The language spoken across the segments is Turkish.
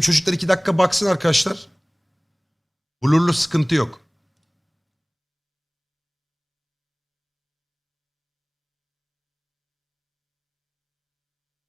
Çocuklar iki dakika baksın arkadaşlar. Blurlu sıkıntı yok.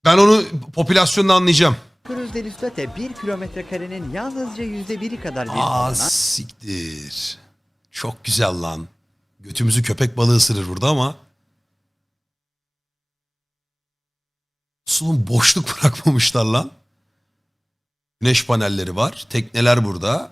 Ben onu popülasyonda anlayacağım. Cruz del Ustate 1 kilometre karenin yalnızca yüzde biri kadar bir Aa alana siktir. Çok güzel lan. Götümüzü köpek balığı ısırır burada ama. Sulun boşluk bırakmamışlar lan. Güneş panelleri var. Tekneler burada.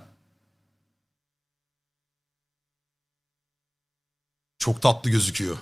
Çok tatlı gözüküyor.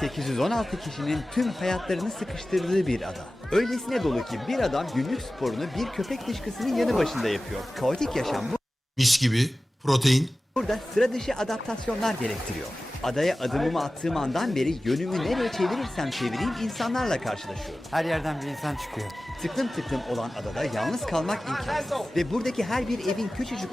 816 kişinin tüm hayatlarını sıkıştırdığı bir ada. Öylesine dolu ki bir adam günlük sporunu bir köpek dışkısının yanı başında yapıyor. Kaotik yaşam bu- Mis gibi. Protein. burada sıra dışı adaptasyonlar gerektiriyor. Adaya adımımı attığım andan beri yönümü nereye çevirirsem çevireyim insanlarla karşılaşıyorum. Her yerden bir insan çıkıyor. Tıklım tıklım olan adada yalnız kalmak imkansız. Ve buradaki her bir evin küçücük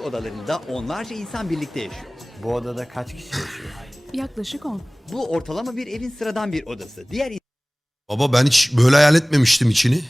odalarında onlarca insan birlikte yaşıyor. Bu odada kaç kişi yaşıyor? Yaklaşık 10. Bu ortalama bir evin sıradan bir odası. Diğer Baba ben hiç böyle hayal etmemiştim içini.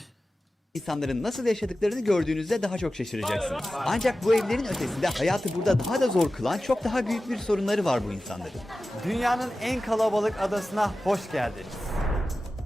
İnsanların nasıl yaşadıklarını gördüğünüzde daha çok şaşıracaksınız. Ancak bu evlerin ötesinde hayatı burada daha da zor kılan çok daha büyük bir sorunları var bu insanların. Dünyanın en kalabalık adasına hoş geldiniz.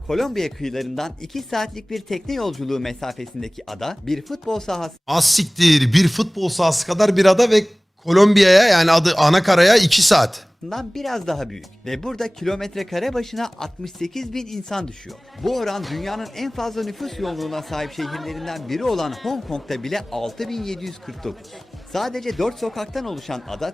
Kolombiya kıyılarından 2 saatlik bir tekne yolculuğu mesafesindeki ada bir futbol sahası Az siktir. Bir futbol sahası kadar bir ada ve Kolombiya'ya yani adı Anakara'ya 2 saat. Bundan biraz daha büyük ve burada kilometre kare başına 68 bin insan düşüyor. Bu oran dünyanın en fazla nüfus yoğunluğuna sahip şehirlerinden biri olan Hong Kong'da bile 6749. Sadece 4 sokaktan oluşan ada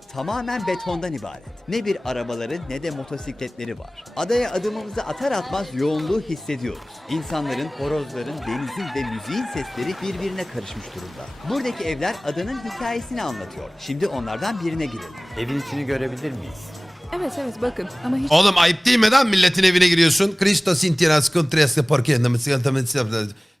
tamamen betondan ibaret. Ne bir arabaları ne de motosikletleri var. Adaya adımımızı atar atmaz yoğunluğu hissediyoruz. İnsanların, horozların, denizin ve müziğin sesleri birbirine karışmış durumda. Buradaki evler adanın hikayesini anlatıyor. Şimdi onlardan birine girelim. Evin içini görebilir miyiz? Evet evet bakın ama hiç Oğlum ayıp değil mi lan milletin evine giriyorsun? Cristo Sintinas Contres Parque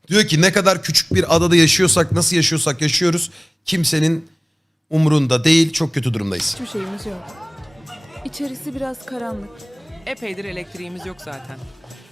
Diyor ki ne kadar küçük bir adada yaşıyorsak nasıl yaşıyorsak yaşıyoruz. Kimsenin umrunda değil çok kötü durumdayız. hiçbir şeyimiz yok. İçerisi biraz karanlık. Epeydir elektriğimiz yok zaten.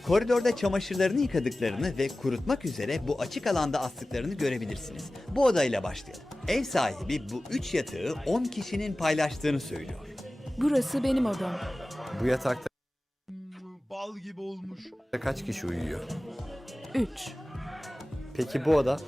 Koridorda çamaşırlarını yıkadıklarını ve kurutmak üzere bu açık alanda astıklarını görebilirsiniz. Bu odayla başlayalım. Ev sahibi bu üç yatağı 10 kişinin paylaştığını söylüyor. Burası benim odam. Bu yatakta Bal gibi olmuş. kaç kişi uyuyor? 3. Peki bu oda?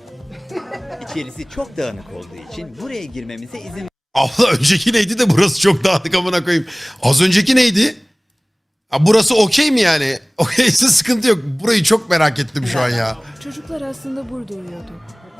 İçerisi çok dağınık olduğu için buraya girmemize izin Abla önceki neydi de burası çok dağınık amına koyayım. Az önceki neydi? Ha, burası okey mi yani? Okeyse sıkıntı yok. Burayı çok merak ettim şu an ya. Çocuklar aslında burada uyuyordu.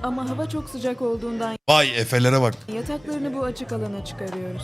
Ama hava çok sıcak olduğundan Vay efelere bak. yataklarını bu açık alana çıkarıyoruz.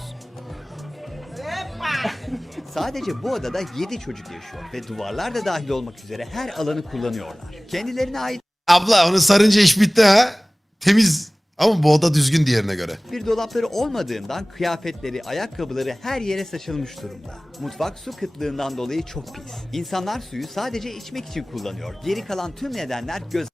Sadece bu odada 7 çocuk yaşıyor ve duvarlar da dahil olmak üzere her alanı kullanıyorlar. Kendilerine ait Abla onu sarınca iş bitti ha. Temiz. Ama bu oda düzgün diğerine göre. bir dolapları olmadığından kıyafetleri, ayakkabıları her yere saçılmış durumda. Mutfak su kıtlığından dolayı çok pis. İnsanlar suyu sadece içmek için kullanıyor. Geri kalan tüm nedenler göz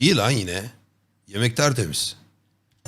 İyi lan yine. Yemek tertemiz.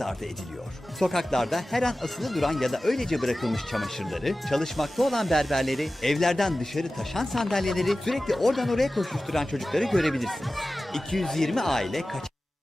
Ardı ediliyor. Sokaklarda her an asılı duran ya da öylece bırakılmış çamaşırları, çalışmakta olan berberleri, evlerden dışarı taşan sandalyeleri, sürekli oradan oraya koşuşturan çocukları görebilirsiniz. 220 aile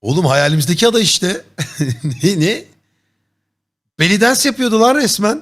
Oğlum hayalimizdeki ada işte. ne ne? Belly dance yapıyordular resmen.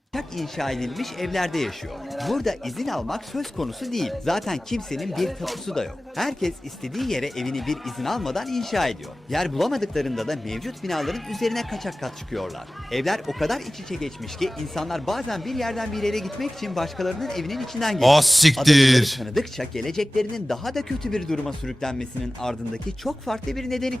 Kaçak inşa edilmiş evlerde yaşıyor. Burada izin almak söz konusu değil. Zaten kimsenin bir tapusu da yok. Herkes istediği yere evini bir izin almadan inşa ediyor. Yer bulamadıklarında da mevcut binaların üzerine kaçak kat çıkıyorlar. Evler o kadar iç içe geçmiş ki insanlar bazen bir yerden bir yere gitmek için başkalarının evinin içinden geçiyor. Ah siktir. Adaları tanıdıkça geleceklerinin daha da kötü bir duruma sürüklenmesinin ardındaki çok farklı bir nedeni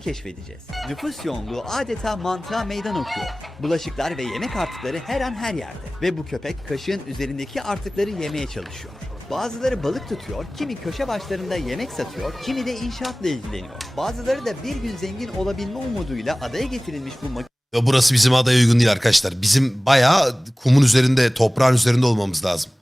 keşfedeceğiz. Nüfus yoğunluğu adeta mantığa meydan okuyor. Bulaşıklar ve yemek artıkları her an her yerde. Ve bu köpek kaşığın üzerindeki artıkları yemeye çalışıyor. Bazıları balık tutuyor, kimi köşe başlarında yemek satıyor, kimi de inşaatla ilgileniyor. Bazıları da bir gün zengin olabilme umuduyla adaya getirilmiş bu Ya burası bizim adaya uygun değil arkadaşlar. Bizim bayağı kumun üzerinde, toprağın üzerinde olmamız lazım.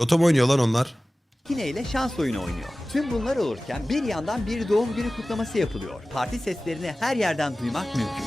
Loto mu oynuyor lan onlar? makineyle şans oyunu oynuyor. Tüm bunlar olurken bir yandan bir doğum günü kutlaması yapılıyor. Parti seslerini her yerden duymak mümkün.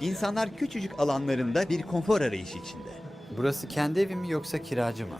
İnsanlar küçücük alanlarında bir konfor arayışı içinde. Burası kendi evi mi yoksa kiracı mı?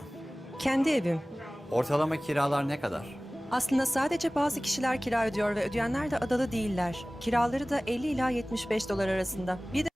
Kendi evim. Ortalama kiralar ne kadar? Aslında sadece bazı kişiler kira ödüyor ve ödeyenler de adalı değiller. Kiraları da 50 ila 75 dolar arasında. Bir de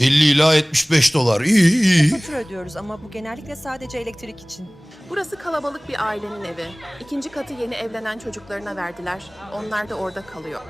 50 ila 75 dolar. İyi iyi. fatura ödüyoruz ama bu genellikle sadece elektrik için. Burası kalabalık bir ailenin evi. İkinci katı yeni evlenen çocuklarına verdiler. Onlar da orada kalıyor.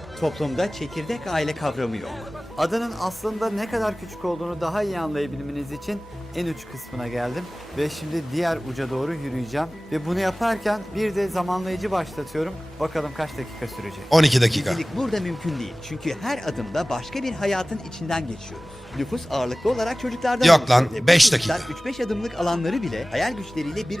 Toplumda çekirdek aile kavramı yok. Adanın aslında ne kadar küçük olduğunu daha iyi anlayabilmeniz için en uç kısmına geldim. Ve şimdi diğer uca doğru yürüyeceğim. Ve bunu yaparken bir de zamanlayıcı başlatıyorum. Bakalım kaç dakika sürecek. 12 dakika. Gizlilik burada mümkün değil. Çünkü her adımda başka bir hayatın içinden geçiyoruz. Nüfus ağırlıklı olarak çocuklardan Yok oluşuyor lan, ve bu beş çocuklar dakika. 3-5 adımlık alanları bile hayal güçleriyle bir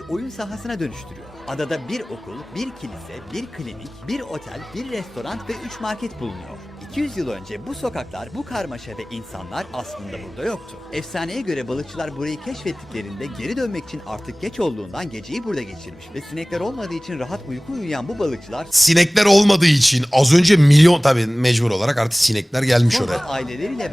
oyun sahasına dönüştürüyor. Adada bir okul, bir kilise, bir klinik, bir otel, bir restoran ve 3 market bulunuyor. 200 yıl önce bu sokaklar, bu karmaşa ve insanlar aslında burada yoktu. Efsaneye göre balıkçılar burayı keşfettiklerinde geri dönmek için artık geç olduğundan geceyi burada geçirmiş ve sinekler olmadığı için rahat uyku uyuyan bu balıkçılar Sinekler olmadığı için az önce milyon tabii mecbur olarak artık sinekler gelmiş Sonra oraya. aileleriyle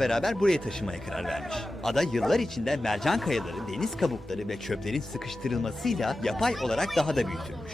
beraber buraya taşımaya karar vermiş. Ada yıllar içinde mercan kayaları, deniz kabukları ve çöplerin sıkıştırılmasıyla yapay olarak daha da büyütülmüş.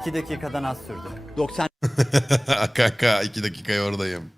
2 dakikadan az sürdü. 90 Kaka 2 dakikaya oradayım.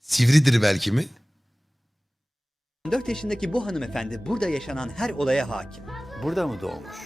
Sivridir belki mi? 4 yaşındaki bu hanımefendi burada yaşanan her olaya hakim. Burada mı doğmuş?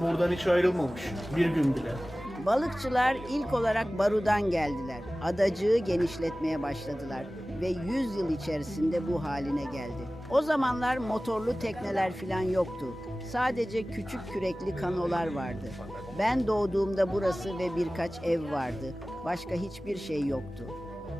Buradan hiç ayrılmamış. Bir gün bile. Balıkçılar ilk olarak Baru'dan geldiler. Adacığı genişletmeye başladılar ve 100 yıl içerisinde bu haline geldi. O zamanlar motorlu tekneler filan yoktu. Sadece küçük kürekli kanolar vardı. Ben doğduğumda burası ve birkaç ev vardı. Başka hiçbir şey yoktu.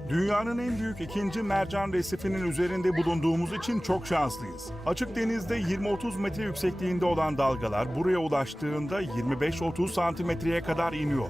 Dünyanın en büyük ikinci mercan resifinin üzerinde bulunduğumuz için çok şanslıyız. Açık denizde 20-30 metre yüksekliğinde olan dalgalar buraya ulaştığında 25-30 santimetreye kadar iniyor.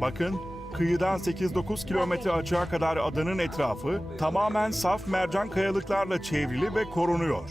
Bakın, kıyıdan 8-9 kilometre açığa kadar adanın etrafı tamamen saf mercan kayalıklarla çevrili ve korunuyor.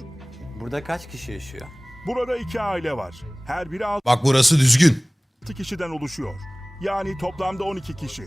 Burada kaç kişi yaşıyor? Burada iki aile var. Her biri 6 Bak burası düzgün. kişiden oluşuyor. Yani toplamda 12 kişi.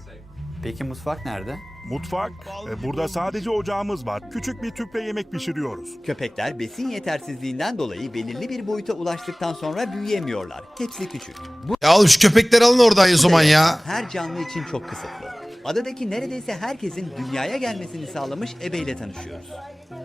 Peki mutfak nerede? Mutfak, e, burada sadece ocağımız var. Küçük bir tüple yemek pişiriyoruz. Köpekler besin yetersizliğinden dolayı belirli bir boyuta ulaştıktan sonra büyüyemiyorlar. Hepsi küçük. Bu Ya oğlum şu köpekleri alın oradan o zaman ya. Her canlı için çok kısıtlı. Adadaki neredeyse herkesin dünyaya gelmesini sağlamış ebeyle tanışıyoruz.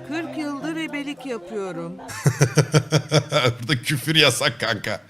40 yıldır ebelik yapıyorum. Burada küfür yasak kanka.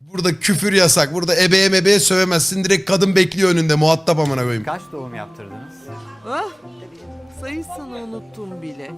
Burada küfür yasak. Burada ebeğe mebeğe sövemezsin. Direkt kadın bekliyor önünde muhatap amına koyayım. Kaç doğum yaptırdınız? Ah, sayısını unuttum bile.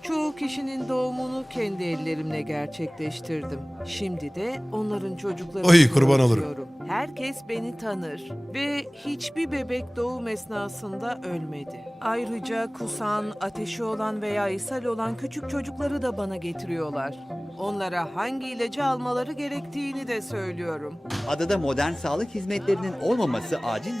Çoğu kişinin doğumunu kendi ellerimle gerçekleştirdim. Şimdi de onların çocuklarını Oy, kurban olurum. Herkes beni tanır ve hiçbir bebek doğum esnasında ölmedi. Ayrıca kusan, ateşi olan veya ishal olan küçük çocukları da bana getiriyorlar. Onlara hangi ilacı almaları gerektiğini de söylüyorum. Adada modern sağlık hizmetlerinin olmaması acil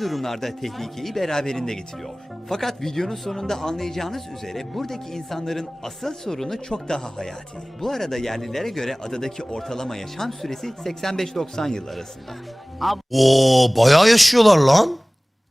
durumlarda tehlikeyi beraberinde getiriyor. Fakat videonun sonunda anlayacağınız üzere buradaki insanların asıl sorunu çok daha hayati. Bu arada yerlilere göre adadaki ortalama yaşam süresi 85-90 yıl arasında. Oo bayağı yaşıyorlar lan.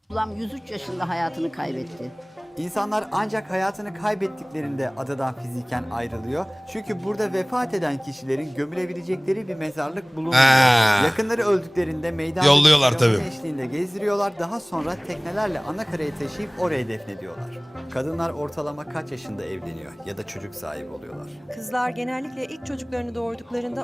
Ablam 103 yaşında hayatını kaybetti. İnsanlar ancak hayatını kaybettiklerinde adadan fiziken ayrılıyor. Çünkü burada vefat eden kişilerin gömülebilecekleri bir mezarlık bulunmuyor. Ha. Yakınları öldüklerinde meydan Yolluyorlar tabii. eşliğinde gezdiriyorlar. Daha sonra teknelerle ana karaya taşıyıp oraya defnediyorlar. Kadınlar ortalama kaç yaşında evleniyor ya da çocuk sahibi oluyorlar? Kızlar genellikle ilk çocuklarını doğurduklarında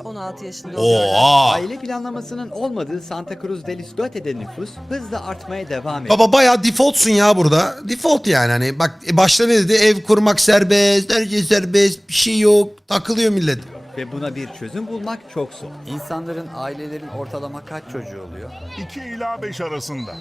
16 yaşında oluyorlar. Oha. Aile planlamasının olmadığı Santa Cruz del Islote'de nüfus hızla artmaya devam ediyor. Baba bayağı defaultsun ya burada. Default yani hani bak e, başta ne dedi? Ev kurmak serbest, her şey serbest, bir şey yok. Takılıyor millet. Ve buna bir çözüm bulmak çok zor. İnsanların, ailelerin ortalama kaç çocuğu oluyor? 2 ila 5 arasında.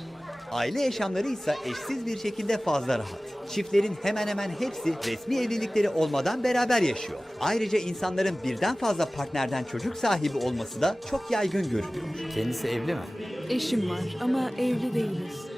Aile yaşamları ise eşsiz bir şekilde fazla rahat. Çiftlerin hemen hemen hepsi resmi evlilikleri olmadan beraber yaşıyor. Ayrıca insanların birden fazla partnerden çocuk sahibi olması da çok yaygın görülüyor. Kendisi evli mi? Eşim var ama evli değiliz.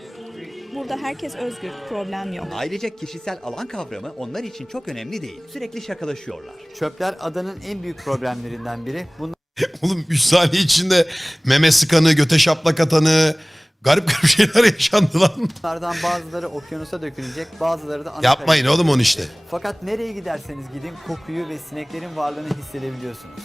Burada herkes özgür, problem yok. Ayrıca kişisel alan kavramı onlar için çok önemli değil. Sürekli şakalaşıyorlar. Çöpler adanın en büyük problemlerinden biri. Oğlum 3 saniye içinde meme sıkanı, göte şaplak atanı, garip garip şeyler yaşandı lan. Bunlardan bazıları okyanusa dökülecek, bazıları da ana Yapmayın oğlum onu işte. Fakat nereye giderseniz gidin kokuyu ve sineklerin varlığını hissedebiliyorsunuz.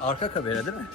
Arka kamera değil mi?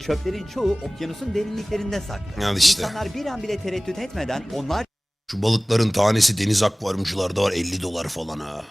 Çöplerin çoğu okyanusun derinliklerinde saklı. Al işte. İnsanlar bir an bile tereddüt etmeden onlar Şu balıkların tanesi deniz akvaryumcularda var 50 dolar falan ha.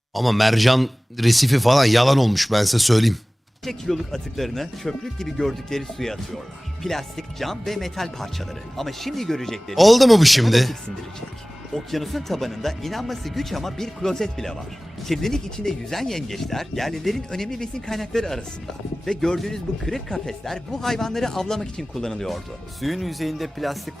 Ama mercan resifi falan yalan olmuş ben size söyleyeyim. kiloluk atıklarını çöplük gibi gördükleri suya atıyorlar. Plastik, cam ve metal parçaları. Ama şimdi görecekleri Oldu mu bu daha da şimdi? tiksindirecek. Okyanusun tabanında inanması güç ama bir klozet bile var. Kirlilik içinde yüzen yengeçler yerlilerin önemli besin kaynakları arasında. Ve gördüğünüz bu kırık kafesler bu hayvanları avlamak için kullanılıyordu. Suyun yüzeyinde plastik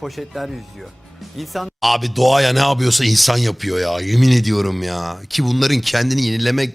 poşetler yüzüyor. İnsanlar Abi doğaya ne yapıyorsa insan yapıyor ya. Yemin ediyorum ya. Ki bunların kendini yenilemek,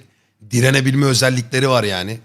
direnebilme özellikleri var yani.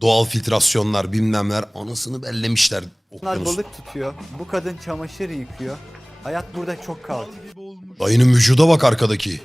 Doğal filtrasyonlar bilmemler anasını bellemişler. okyanus. balık tutuyor. Bu kadın çamaşır yıkıyor. Hayat burada çok kaotik. Dayının vücuda bak arkadaki.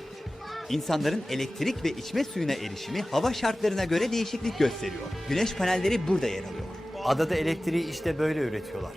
İnsanların elektrik ve içme suyuna erişimi hava şartlarına göre değişiklik gösteriyor. Güneş panelleri burada yer alıyor. Adada elektriği işte böyle üretiyorlar.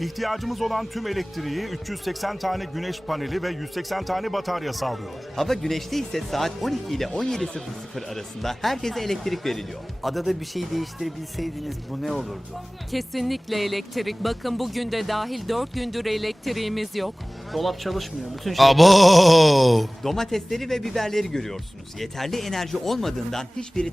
İhtiyacımız olan tüm elektriği 380 tane güneş paneli ve 180 tane batarya sağlıyor. Hava güneşte ise saat 12 ile 17.00 arasında herkese elektrik veriliyor. Adada bir şey değiştirebilseydiniz bu ne olurdu? Kesinlikle elektrik. Bakın bugün de dahil 4 gündür elektriğimiz yok. Dolap çalışmıyor. Bütün şey Abo! Domatesleri ve biberleri görüyorsunuz. Yeterli enerji olmadığından hiçbiri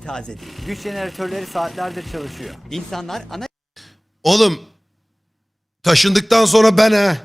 taze değil. Güç jeneratörleri saatlerdir çalışıyor. İnsanlar ana Oğlum taşındıktan sonra ben ha.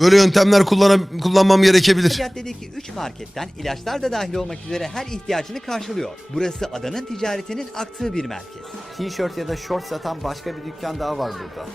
Böyle yöntemler kullanam kullanmam gerekebilir. caddedeki 3 marketten ilaçlar da dahil olmak üzere her ihtiyacını karşılıyor. Burası adanın ticaretinin aktığı bir merkez. T-shirt ya da short satan başka bir dükkan daha var burada.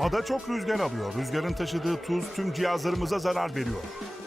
Ada çok rüzgar alıyor. Rüzgarın taşıdığı tuz tüm cihazlarımıza zarar veriyor.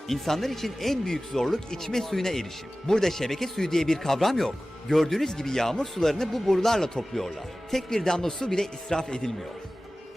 İnsanlar için en büyük zorluk içme suyuna erişim. Burada şebeke suyu diye bir kavram yok. Gördüğünüz gibi yağmur sularını bu borularla topluyorlar. Tek bir damla su bile israf edilmiyor.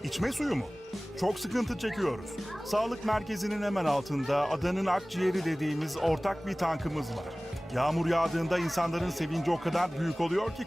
İçme suyu mu? Çok sıkıntı çekiyoruz. Sağlık merkezinin hemen altında adanın akciğeri dediğimiz ortak bir tankımız var. Yağmur yağdığında insanların sevinci o kadar büyük oluyor ki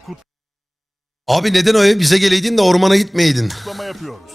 Abi neden o ev bize geleydin de ormana gitmeydin? kutlama yapıyoruz.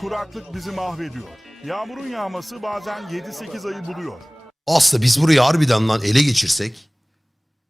Kuraklık bizi mahvediyor. Yağmurun yağması bazen 7-8 ayı buluyor. Aslında biz burayı harbiden lan ele geçirsek.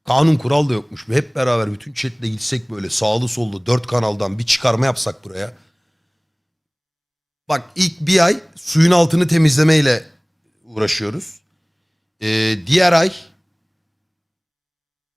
Kanun kural da yokmuş. Hep beraber bütün chatle gitsek böyle sağlı sollu dört kanaldan bir çıkarma yapsak buraya. Bak ilk bir ay suyun altını temizlemeyle uğraşıyoruz. Ee, diğer ay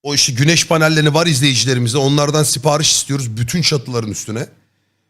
o işte güneş panellerini var izleyicilerimize onlardan sipariş istiyoruz bütün çatıların üstüne.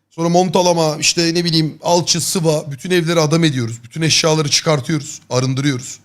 Sonra montalama işte ne bileyim alçı sıva bütün evleri adam ediyoruz. Bütün eşyaları çıkartıyoruz arındırıyoruz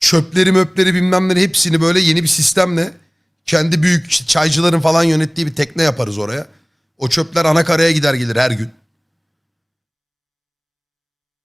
çöpleri möpleri bilmemleri hepsini böyle yeni bir sistemle kendi büyük çaycıların falan yönettiği bir tekne yaparız oraya. O çöpler ana karaya gider gelir her gün.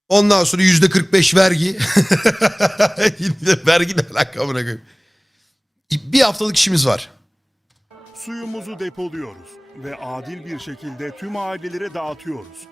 Ondan sonra yüzde 45 vergi. vergi ne alaka amına koyayım. Bir haftalık işimiz var. Suyumuzu depoluyoruz ve adil bir şekilde tüm ailelere dağıtıyoruz.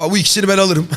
Bu ikisini ben alırım.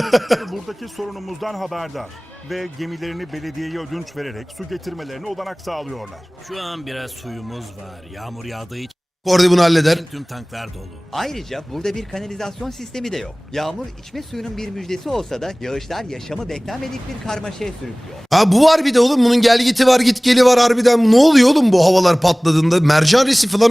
Buradaki sorunumuzdan haberdar ve gemilerini belediyeye ödünç vererek su getirmelerine olanak sağlıyorlar. Şu an biraz suyumuz var. Yağmur yağdığı için Kordi bunu halleder. tüm tanklar dolu. Ayrıca burada bir kanalizasyon sistemi de yok. Yağmur içme suyunun bir müjdesi olsa da yağışlar yaşamı beklenmedik bir karmaşaya sürüklüyor. Ha bu var bir de oğlum bunun gel giti var git geli var harbiden. Ne oluyor oğlum bu havalar patladığında? Mercan resifi lan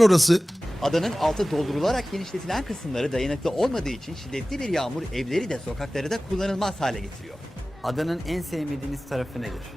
orası. Adanın altı doldurularak genişletilen kısımları dayanıklı olmadığı için şiddetli bir yağmur evleri de sokakları da kullanılmaz hale getiriyor. Adanın en sevmediğiniz tarafı nedir?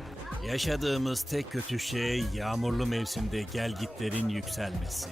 Yaşadığımız tek kötü şey yağmurlu mevsimde gelgitlerin yükselmesi.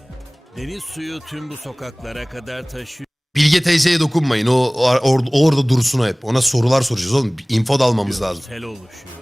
Deniz suyu tüm bu sokaklara kadar taşıyor. Bilge teyzeye dokunmayın. O, or- o orada dursun o hep. Ona sorular soracağız oğlum. Bir Info da almamız lazım. Sel oluşuyor.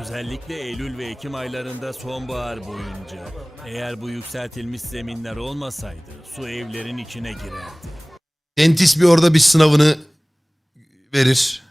Özellikle Eylül ve Ekim aylarında sonbahar boyunca. Eğer bu yükseltilmiş zeminler olmasaydı su evlerin içine girerdi. Dentist bir orada bir sınavını verir.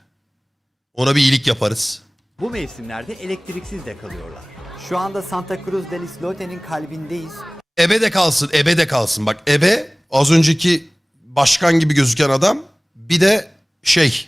Ona bir iyilik yaparız. Bu mevsimlerde elektriksiz de kalıyorlar. Şu anda Santa Cruz del Islote'nin kalbindeyiz. Ebe de kalsın, ebe de kalsın. Bak ebe az önceki başkan gibi gözüken adam. Bir de şey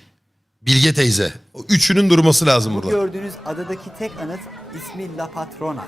Bilge teyze. O üçünün durması lazım Bu burada. gördüğünüz adadaki tek anıt ismi La Patrona.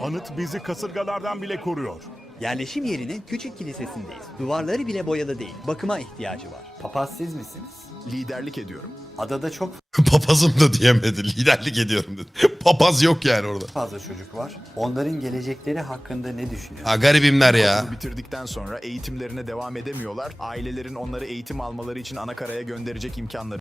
Anıt bizi kasırgalardan bile koruyor. Yerleşim yerinin küçük kilisesindeyiz. Duvarları bile boyalı değil. Bakıma ihtiyacı var. Papaz siz misiniz? Liderlik ediyorum. Adada çok Papazım da diyemedi. Liderlik ediyorum dedi. Papaz yok yani orada. fazla çocuk var. Onların gelecekleri hakkında ne düşünüyorsun? Ha garibimler ya. Okulu bitirdikten sonra eğitimlerine devam edemiyorlar. Ailelerin onları eğitim almaları için anakaraya gönderecek imkanları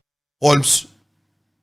Holmes.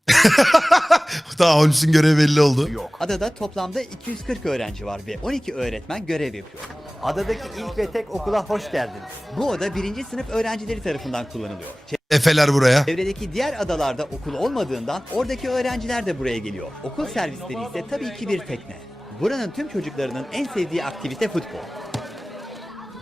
Daha Holmes'un görevi belli oldu. yok. Adada toplamda 240 öğrenci var ve 12 öğretmen görev yapıyor. Adadaki ilk ve tek okula hoş geldiniz. Bu oda birinci sınıf öğrencileri tarafından kullanılıyor. Efeler buraya. Çevredeki diğer adalarda okul olmadığından oradaki öğrenciler de buraya geliyor. Okul servisleri ise tabii ki bir tekne. Buranın tüm çocuklarının en sevdiği aktivite futbol.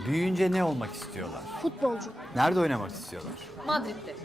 Büyüyünce ne olmak istiyorlar? Futbolcu. Nerede oynamak istiyorlar? Madrid'de.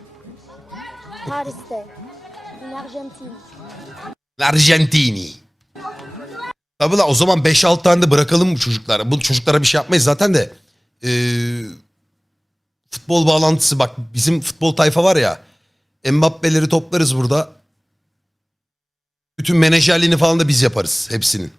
Paris'te. In Arjantin. Argentini. Tabi la o zaman 5-6 tane de bırakalım bu çocuklara. Bu çocuklara bir şey yapmayız zaten de. Ee, futbol bağlantısı bak bizim futbol tayfa var ya. Mbappe'leri toplarız burada. Bütün menajerliğini falan da biz yaparız hepsinin.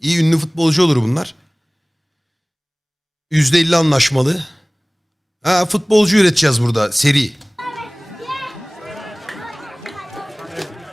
İyi ünlü futbolcu olur bunlar. %50 anlaşmalı. Ha, futbolcu üreteceğiz burada seri.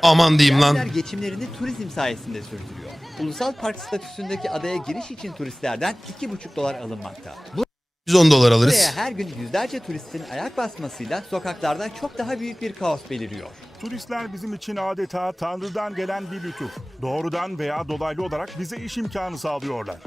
Aman diyeyim lan. Yerliler geçimlerini turizm sayesinde sürdürüyor. Ulusal park statüsündeki adaya giriş için turistlerden 2,5 dolar alınmakta. Bu Biz 10 dolar alırız. Buraya her gün yüzlerce turistin ayak basmasıyla sokaklarda çok daha büyük bir kaos beliriyor. Turistler bizim için adeta Tanrı'dan gelen bir lütuf. Doğrudan veya dolaylı olarak bize iş imkanı sağlıyorlar.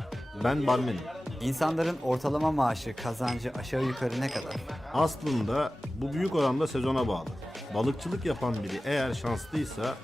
Ben barmenim. İnsanların ortalama maaşı, kazancı aşağı yukarı ne kadar? Aslında bu büyük oranda sezona bağlı. Balıkçılık yapan biri eğer şanslıysa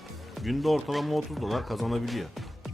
günde ortalama 30 dolar kazanabiliyor.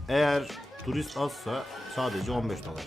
Eğer turist azsa sadece 15 dolar.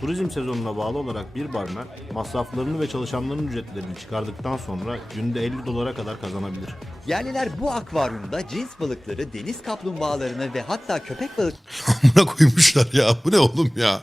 Turizm sezonuna bağlı olarak bir barmen masraflarını ve çalışanların ücretlerini çıkardıktan sonra günde 50 dolara kadar kazanabilir. Yerliler bu akvaryumda cins balıkları, deniz kaplumbağalarını ve hatta köpek Buna koymuşlar ya. Bu ne oğlum ya?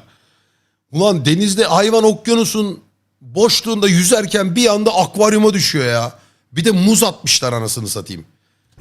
Ulan denizde hayvan okyanusun boşluğunda yüzerken bir anda akvaryuma düşüyor ya. Bir de muz atmışlar anasını satayım.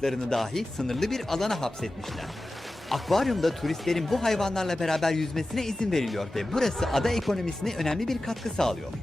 dahi sınırlı bir alana hapsetmişler. Akvaryumda turistlerin bu hayvanlarla beraber yüzmesine izin veriliyor ve burası ada ekonomisine önemli bir katkı sağlıyor.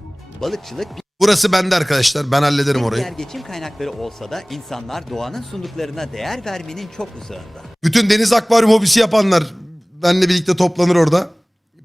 Balıkçılık Burası bende arkadaşlar. Ben hallederim bir orayı. diğer geçim kaynakları olsa da insanlar doğanın sunduklarına değer vermenin çok uzağında. Bütün deniz akvaryum hobisi yapanlar benle birlikte toplanır orada.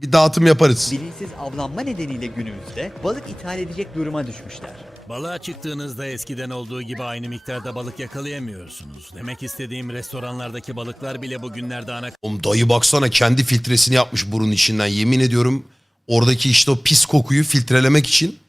Bir dağıtım yaparız. Bilinçsiz avlanma nedeniyle günümüzde balık ithal edecek duruma düşmüşler. Balığa çıktığınızda eskiden olduğu gibi aynı miktarda balık yakalayamıyorsunuz. Demek istediğim restoranlardaki balıklar bile bugünlerde ana Oğlum dayı baksana kendi filtresini yapmış burun içinden. Yemin ediyorum oradaki işte o pis kokuyu filtrelemek için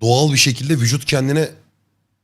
doğal bir şekilde vücut kendine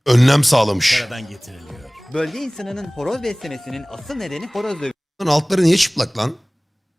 önlem sağlamış. karadan getiriliyor. Bölge insanının horoz beslemesinin asıl nedeni horoz Lan altları niye çıplak lan?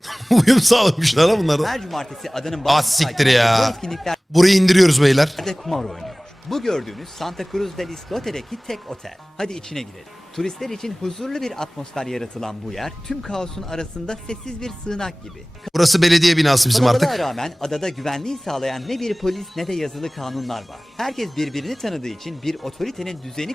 Uyum sağlamışlar ha bunlar. da. Her cumartesi adanın Ah bazı siktir sakinleri ya. Bu etkinliklerde Burayı indiriyoruz beyler. kumar oynuyor. Bu gördüğünüz Santa Cruz del Islote'deki tek otel. Hadi içine girelim. Turistler için huzurlu bir atmosfer yaratılan bu yer tüm kaosun arasında sessiz bir sığınak gibi. Burası belediye binası bizim Kalabalığa artık. rağmen adada güvenliği sağlayan ne bir polis ne de yazılı kanunlar var. Herkes birbirini tanıdığı için bir otoritenin düzeni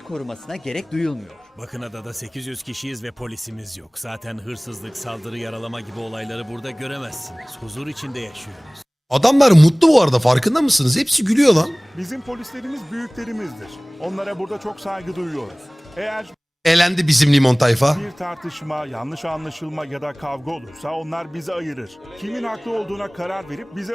korumasına gerek duyulmuyor. Bakın adada 800 kişiyiz ve polisimiz yok. Zaten hırsızlık, saldırı, yaralama gibi olayları burada göremezsiniz. Huzur içinde yaşıyoruz. Adamlar mutlu bu arada farkında mısınız? Hepsi gülüyor lan. Bizim polislerimiz büyüklerimizdir. Onlara burada çok saygı duyuyoruz. Eğer Elendi bizim limon tayfa. bir tartışma, yanlış anlaşılma ya da kavga olursa onlar bizi ayırır. Kimin haklı olduğuna karar verip bize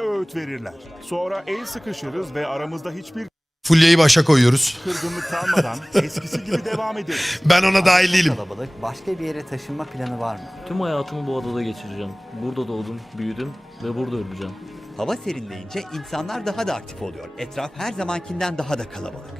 öğüt verirler. Sonra el sıkışırız ve aramızda hiçbir Fulya'yı başa koyuyoruz. kırgınlık kalmadan eskisi gibi devam ederiz. Ben ona dahil değilim. Kalabalık. Başka bir yere taşınma planı var mı? Tüm hayatımı bu adada geçireceğim. Burada doğdum, büyüdüm ve burada öleceğim. Hava serinleyince insanlar daha da aktif oluyor. Etraf her zamankinden daha da kalabalık.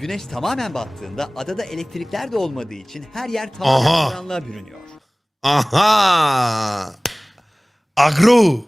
Güneş tamamen battığında adada elektrikler de olmadığı için her yer tamamen Aha. karanlığa bürünüyor. Aha. Agro.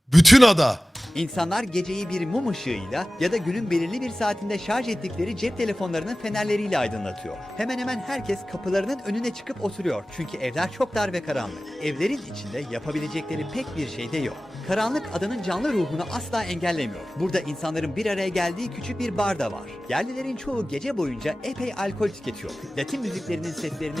Bütün ada. İnsanlar geceyi bir mum ışığıyla ya da günün belirli bir saatinde şarj ettikleri cep telefonlarının fenerleriyle aydınlatıyor. Hemen hemen herkes kapılarının önüne çıkıp oturuyor çünkü evler çok dar ve karanlık. Evlerin içinde yapabilecekleri pek bir şey de yok. Karanlık adanın canlı ruhunu asla engellemiyor. Burada insanların bir araya geldiği küçük bir bar da var. Yerlilerin çoğu gece boyunca epey alkol tüketiyor. Latin müziklerinin seslerini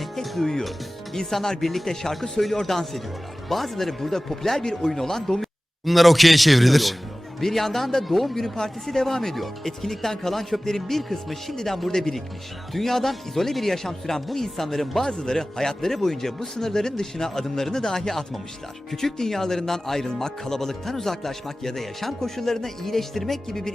hep duyuyoruz. İnsanlar birlikte şarkı söylüyor, dans ediyorlar. Bazıları burada popüler bir oyun olan domino Bunlar okey'e çevrilir. Bir yandan da doğum günü partisi devam ediyor. Etkinlikten kalan çöplerin bir kısmı şimdiden burada birikmiş. Dünyadan izole bir yaşam süren bu insanların bazıları hayatları boyunca bu sınırların dışına adımlarını dahi atmamışlar. Küçük dünyalarından ayrılmak, kalabalıktan uzaklaşmak ya da yaşam koşullarını iyileştirmek gibi bir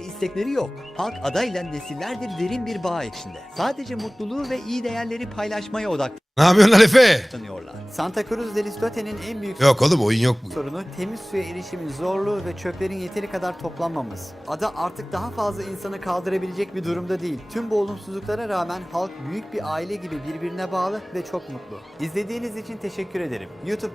istekleri yok. Halk adayla nesillerdir derin bir bağ içinde. Sadece mutluluğu ve iyi değerleri paylaşmaya Ne yapıyorsun Efe? odaklanıyorlar. Santa Cruz del Istote'nin en büyük Yok oğlum oyun yok bu. sorunu temiz suya erişimin zorluğu ve çöplerin yeteri kadar toplanmaması. Ada artık daha fazla insanı kaldırabilecek bir durumda değil. Tüm bu olumsuzluklara rağmen halk büyük bir aile gibi birbirine bağlı ve çok mutlu. İzlediğiniz için teşekkür ederim. YouTube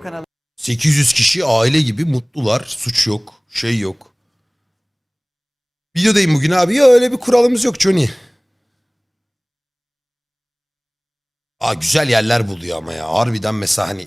kanalı 800 kişi aile gibi mutlular. Suç yok. Şey yok. Videodayım bugün abi. Ya öyle bir kuralımız yok Johnny. Aa güzel yerler buluyor ama ya. Harbiden mesela hani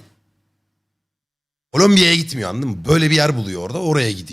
Kolombiya'ya gitmiyor anladın mı? Böyle bir yer buluyor orada oraya gidiyor.